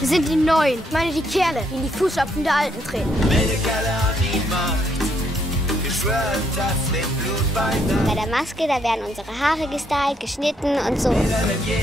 Wir sind die Neuen. Ich meine die Kerle, die in die Fußstapfen der Alten treten. Wilde Kerle an die Macht. Geschwört, das mit Blut bei der Maske, da werden unsere Haare gestylt, geschnitten und so. Denn je.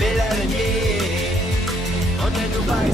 Denn je.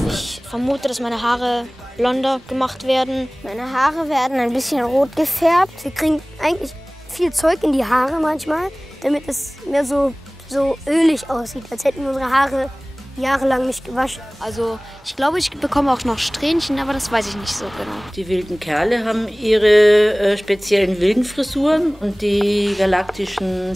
Ich vermute, dass meine Haare blonder gemacht werden. Meine Haare werden ein bisschen rot gefärbt. Wir kriegen eigentlich viel Zeug in die Haare manchmal, damit es mehr so, so ölig aussieht, als hätten wir unsere Haare jahrelang nicht gewaschen. Also ich glaube, ich bekomme auch noch Strähnchen, aber das weiß ich nicht so genau. Die wilden Kerle haben ihre äh, speziellen wilden Frisuren und die galaktischen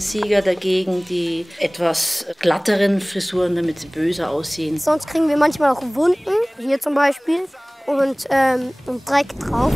Sieger dagegen die etwas glatteren Frisuren, damit sie böser aussehen. Sonst kriegen wir manchmal auch Wunden, hier zum Beispiel, und, ähm, und Dreck drauf.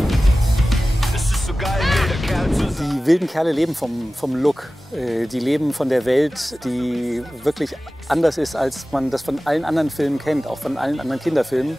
Die wilden Kerle leben vom, vom Look. Äh, Die leben von der Welt, die wirklich anders ist, als man das von allen anderen Filmen kennt, auch von allen anderen Kinderfilmen.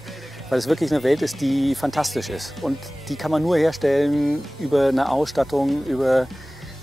Weil es wirklich eine Welt ist, die fantastisch ist. Und die kann man nur herstellen über eine Ausstattung, über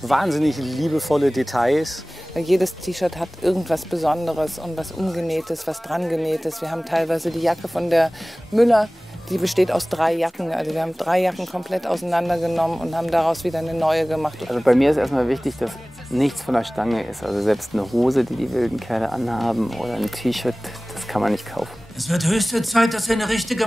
wahnsinnig liebevolle Details. Jedes T-Shirt hat irgendwas Besonderes und was umgenähtes, was dran genähtes. Wir haben teilweise die Jacke von der Müller, die besteht aus drei Jacken. Also wir haben drei Jacken komplett auseinandergenommen und haben daraus wieder eine neue gemacht. Also bei mir ist erstmal wichtig, dass nichts von der Stange ist. Also selbst eine Hose, die die wilden Kerle anhaben oder ein T-Shirt, das kann man nicht kaufen. Es wird höchste Zeit, dass ihr eine richtige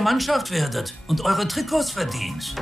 Mannschaft werdet und eure Trikots verdient.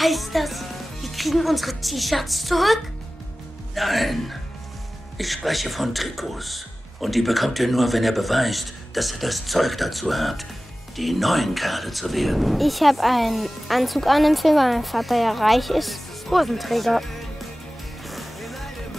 Heißt das, wir kriegen unsere T-Shirts zurück? Nein, ich spreche von Trikots. Und die bekommt ihr nur, wenn ihr beweist, dass ihr das Zeug dazu habt, die neuen Kerle zu werden. Ich habe einen Anzug an im Film, weil mein Vater ja reich ist. Hosenträger.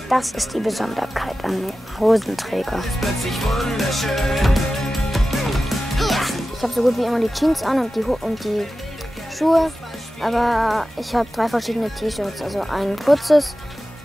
Das ist die Besonderheit an mir. Hosenträger. Plötzlich wunderschön. Ich habe so gut wie immer die Jeans an und die, Ho und die Schuhe. Aber ich habe drei verschiedene T-Shirts. Also ein kurzes,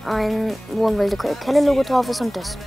ein, wo ein wilde Kelle-Logo drauf ist und das.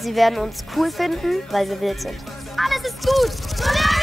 Sie werden uns cool finden, weil wir wild sind. Alles ist gut!